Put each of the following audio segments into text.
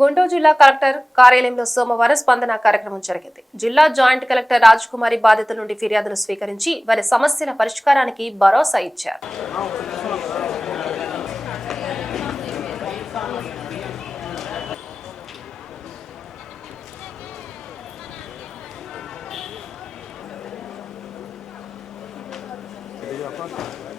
గుంటూరు జిల్లా కలెక్టర్ కార్యాలయంలో సోమవారం స్పందన కార్యక్రమం జరిగింది. జిల్లా జాయింట్ కలెక్టర్ రాజ్ కుమారి బాధితుల నుండి ఫిర్యాదులు స్వీకరించి వారి సమస్యల పరిష్కారానికి భరోసా ఇచ్చారు.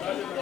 మేము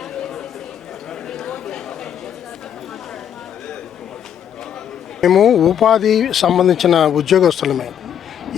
ఉపాధి సంబంధించిన ఉద్యోగస్తులమే.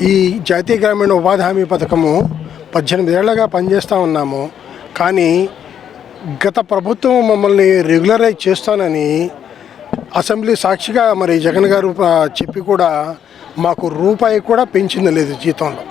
ఈ జాతీయ గ్రామీణ ఉపాధి హామీ పథకము పద్దెనిమిది ఏళ్ళగా పనిచేస్తూ ఉన్నాము. కానీ గత ప్రభుత్వం మమ్మల్ని రెగ్యులరైజ్ చేస్తానని అసెంబ్లీ సాక్షిగా మరి జగన్ గారు చెప్పి కూడా మాకు రూపాయి కూడా పెంచింది లేదు జీతంలో.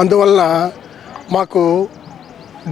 అందువలన మాకు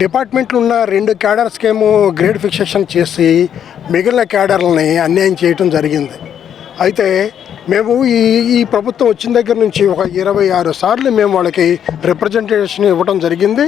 డిపార్ట్మెంట్లో ఉన్న రెండు క్యాడర్స్కేమో గ్రేడ్ ఫిక్సేషన్ చేసి మిగిలిన క్యాడర్లని అన్యాయం చేయటం జరిగింది. అయితే మేము ఈ ఈ ప్రభుత్వం వచ్చిన దగ్గర నుంచి ఒక ఇరవై ఆరు సార్లు మేము వాళ్ళకి రిప్రజెంటేషన్ ఇవ్వడం జరిగింది.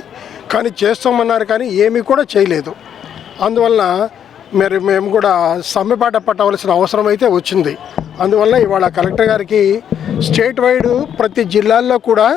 కానీ చేస్తామన్నారు కానీ ఏమీ కూడా చేయలేదు. అందువలన మరి మేము కూడా సమ్మెపాట పట్టవలసిన అవసరం అయితే వచ్చింది. అందువల్ల ఇవాళ కలెక్టర్ గారికి స్టేట్ వైడ్ ప్రతి జిల్లాల్లో కూడా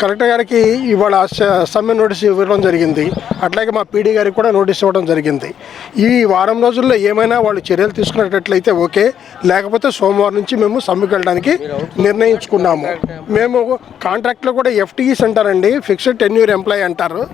కలెక్టర్ గారికి ఇవాళ స- సమ్మె నోటీస్ ఇవ్వడం జరిగింది. అట్లాగే మా పీడీ గారికి కూడా నోటీస్ ఇవ్వడం జరిగింది. ఈ వారం రోజుల్లో ఏమైనా వాళ్ళు చర్యలు తీసుకునేటట్లయితే ఓకే. లేకపోతే సోమవారం నుంచి మేము సమ్మెకి వెళ్ళడానికి నిర్ణయించుకున్నాము. మేము కాంట్రాక్ట్లో కూడా ఎఫ్టీఈస్ అంటారండి. ఫిక్స్డ్ టెన్యూర్ ఎంప్లాయీ అంటారు.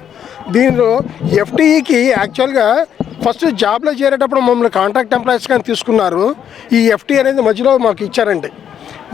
దీనిలో ఎఫ్టీఈకి యాక్చువల్గా ఫస్ట్ జాబ్లో చేరేటప్పుడు మమ్మల్ని కాంట్రాక్ట్ ఎంప్లాయీస్ కానీ తీసుకున్నారు. ఈ ఎఫ్టీ అనేది మధ్యలో మాకు ఇచ్చారండి.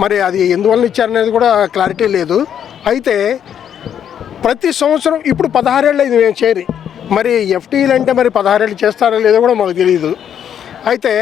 మరి అది ఎందువల్ల ఇచ్చారనేది కూడా క్లారిటీ లేదు. అయితే ప్రతి సంవత్సరం ఇప్పుడు పదహారేళ్ళు అయింది మేము చేరి. మరి ఎఫ్టీలు అంటే మరి పదహారేళ్ళు చేస్తారో లేదో కూడా మాకు తెలియదు అయితే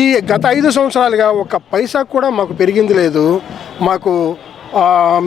ఈ గత ఐదు సంవత్సరాలుగా ఒక పైసా కూడా మాకు పెరిగింది లేదు. మాకు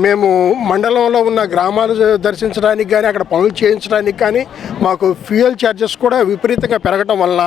మేము మండలంలో ఉన్న గ్రామాలు దర్శించడానికి కానీ అక్కడ పనులు చేయించడానికి కానీ మాకు ఫ్యూయల్ ఛార్జెస్ కూడా విపరీతంగా పెరగటం వల్ల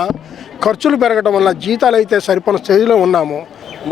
ఖర్చులు పెరగటం వల్ల జీతాలు అయితే సరిపడిన స్థితిలో ఉన్నాము.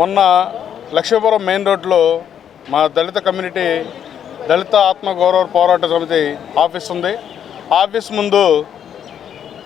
మొన్న లక్ష్మీపురం మెయిన్ రోడ్లో మా దళిత కమ్యూనిటీ దళిత ఆత్మగౌరవ పోరాట సమితి ఆఫీస్ ఉంది. ఆఫీస్ ముందు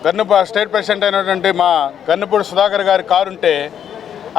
గన్నుప స్టేట్ ప్రెసిడెంట్ అయినటువంటి మా గన్నుపూడి సుధాకర్ గారి కారు ఉంటే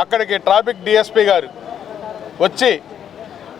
అక్కడికి ట్రాఫిక్ డిఎస్పీ గారు వచ్చి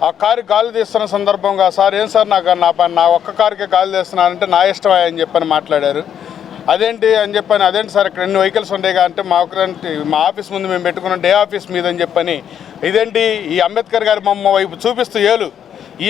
ఆ కారు గాలి తీస్తున్న సందర్భంగా సార్ ఏం సార్ నాకు నా పని నా ఒక్క కారుకే గాలి తీస్తున్నానంటే నా ఇష్టమే? అని చెప్పని మాట్లాడారు. అదేంటి అని చెప్పని అదేంటి సార్ ఇక్కడ ఎన్ని వెహికల్స్ ఉండేగా అంటే మా మా ఆఫీస్ ముందు మేము పెట్టుకున్న డే ఆఫీస్ మీద అని చెప్పని ఇదేంటి ఈ అంబేద్కర్ గారి మమ్మ వైపు చూపిస్తూ ఏలు.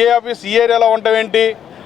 ఏ ఆఫీస్ ఈ ఏరియాలో ఉండటమేంటి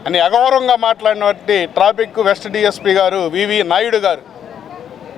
అని అగౌరవంగా మాట్లాడినటువంటి ట్రాఫిక్ వెస్ట్ డిఎస్పీ గారు వివి నాయుడు గారు.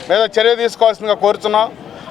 మీద చర్య తీసుకోవాల్సిందిగా కోరుతున్నాం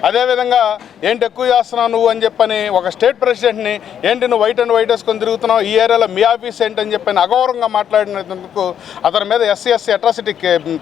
అదేవిధంగా ఏంటి ఎక్కువ చేస్తున్నావు నువ్వు అని చెప్పని ఒక స్టేట్ ప్రెసిడెంట్ని ఏంటి నువ్వు వైట్ అండ్ వైట్ వేసుకొని తిరుగుతున్నావు? ఈ ఏరియాలో మీ ఆఫీస్ ఏంటి అని చెప్పని అగౌరవంగా మాట్లాడినందుకు అతని మీద ఎస్సీ ఎస్సీ అట్రాసిటీ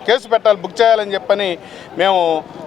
కేసు పెట్టాలి బుక్ చేయాలని చెప్పని మేము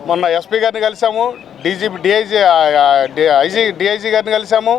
మొన్న ఎస్పీ గారిని కలిసాము డీజీపీ డిఐజీ ఐజీ డిఐజీ గారిని కలిసాము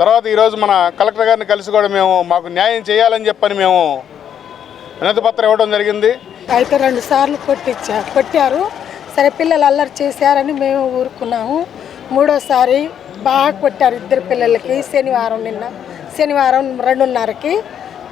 తర్వాత ఈరోజు మన కలెక్టర్ గారిని కలిసి కూడా మేము మాకు న్యాయం చేయాలని చెప్పని మేము వినతిపత్రం ఇవ్వడం జరిగింది. అయితే రెండు సార్లు కొట్టించారు కొట్టారు. సరే పిల్లలు అల్లరి చేశారని మేము ఊరుకున్నాము. మూడోసారి బాగా కొట్టారు ఇద్దరు పిల్లలకి శనివారం నిన్న శనివారం రెండున్నరకి.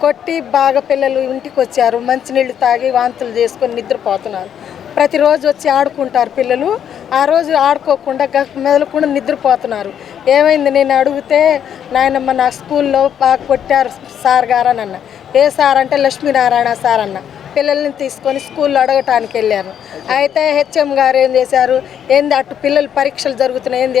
కొట్టి బాగా పిల్లలు ఇంటికి వచ్చారు. మంచినీళ్ళు తాగి వాంతులు చేసుకొని నిద్రపోతున్నారు. ప్రతిరోజు వచ్చి ఆడుకుంటారు పిల్లలు. ఆ రోజు ఆడుకోకుండా గ- మెదలకుండా నిద్రపోతున్నారు. ఏమైంది నేను అడిగితే నాయనమ్మ నా స్కూల్లో బాగా కొట్టారు సార్ గారు అని అన్న. ఏ సార్? అంటే లక్ష్మీనారాయణ సార్ అన్న. పిల్లల్ని తీసుకొని స్కూల్లో అడగటానికి వెళ్ళాను. అయితే హెచ్ఎం గారు ఏం చేశారు? ఏంది అటు పిల్లలు పరీక్షలు జరుగుతున్నాయి ఏంది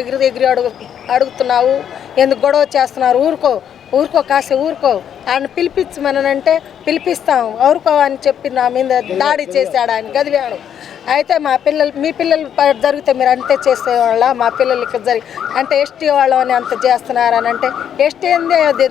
ఎగిరి ఎగిరి అడుగు అడుగుతున్నావు? ఎందుకు గొడవ చేస్తున్నారు? ఊరుకో ఊరుకో కాసే ఊరుకో. ఆయన పిలిపించమనంటే పిలిపిస్తాం ఊరుకో అని చెప్పి నా మీద దాడి చేశాడు ఆయన గదివాడు అయితే మా పిల్లలు మీ పిల్లలు జరిగితే మీరు అంతే చేసేవాళ్ళ? మా పిల్లలు ఇక్కడ జరిగి అంటే ఎస్టీ వాళ్ళం అని అంత చేస్తున్నారని అంటే ఎస్టీ ఏంది అది?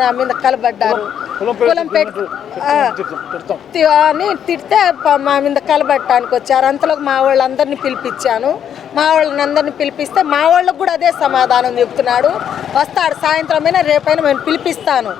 నా మీద కలబడ్డారు. కులం పెట్టి అని తిడితే మా మీద కలబట్టడానికి వచ్చారు. అంతలో మా వాళ్ళందరినీ పిలిపించాను. మా వాళ్ళని అందరినీ పిలిపిస్తే మా వాళ్ళకు కూడా అదే సమాధానం చెప్తున్నాడు. వస్తాడు సాయంత్రమైనా రేపైనా మేము పిలిపిస్తాను.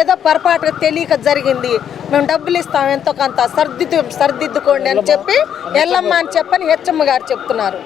ఏదో పొరపాటుగా తెలియక జరిగింది. మేము డబ్బులు ఇస్తాం ఎంతో కొంత సర్దిద్దు సర్దిద్దుకోండి అని చెప్పి ఎల్లమ్మ అని చెప్పని హెచ్చమ్మ గారు చెప్తున్నారు.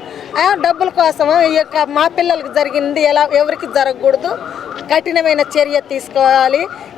డబ్బుల కోసం ఈ యొక్క మా పిల్లలకి జరిగింది ఎలా? ఎవరికి జరగకూడదు? కఠినమైన చర్య తీసుకోవాలి.